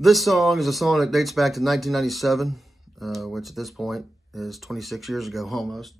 This song is a song that dates back to 1997, uh, which at this point is 26 years ago almost.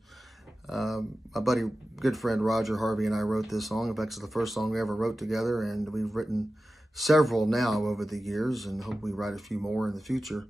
Um, my buddy, good friend Roger Harvey and I wrote this song. In fact, it's the first song we ever wrote together, and we've written several now over the years, and hope we write a few more in the future.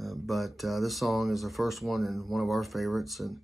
Uh, but uh, this song is the first one and one of our favorites. And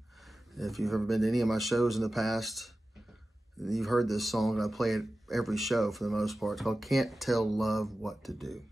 if you've ever been to any of my shows in the past, you've heard this song. I play it every show for the most part. It's called Can't Tell Love What to Do.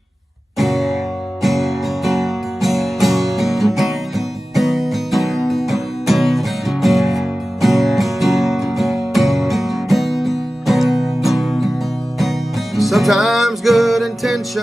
Sometimes good intentions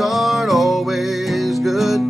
aren't always good.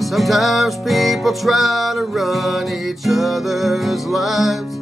Sometimes people try to run each other's lives.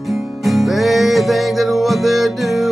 They think that what they're doing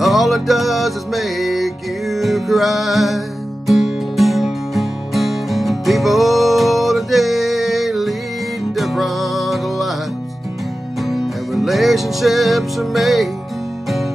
All it does is make you cry. People today lead different lives. And relationships are made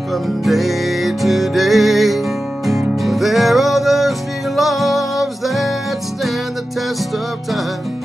from day to day. But there are those few loves that stand the test of time.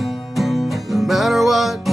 No matter what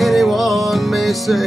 anyone may say.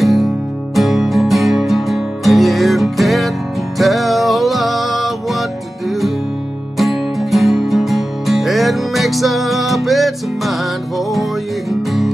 And you up its mind for you.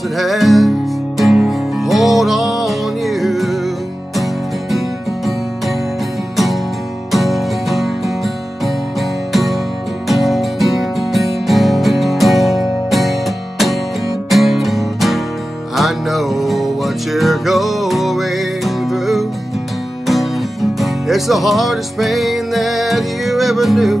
It's the hardest pain that you ever knew.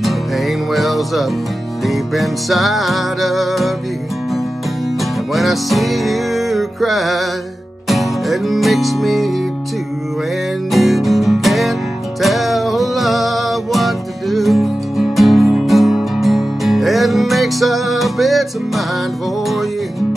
The pain wells up deep inside of you. And when I see you cry, it makes me too. And you can't tell love what to do. It makes up its mind for you.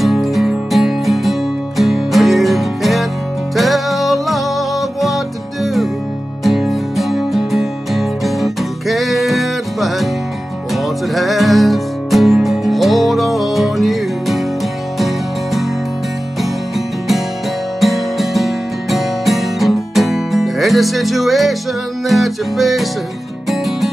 Any situation that you're facing.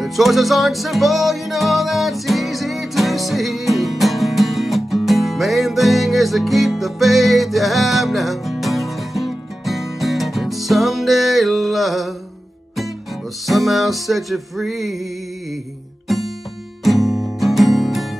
The choices aren't simple, you know that's easy to see. Main thing is to keep the faith you have now. And someday love will somehow set you free.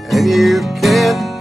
And you can't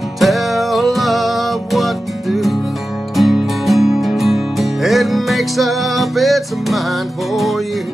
Makes up its mind for you.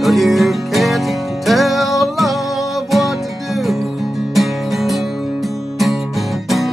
No, you can't tell love what to do.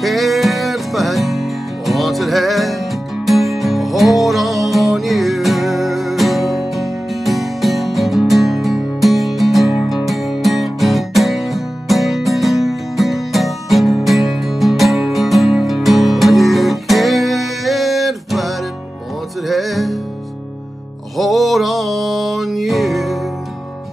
Can't fight once it has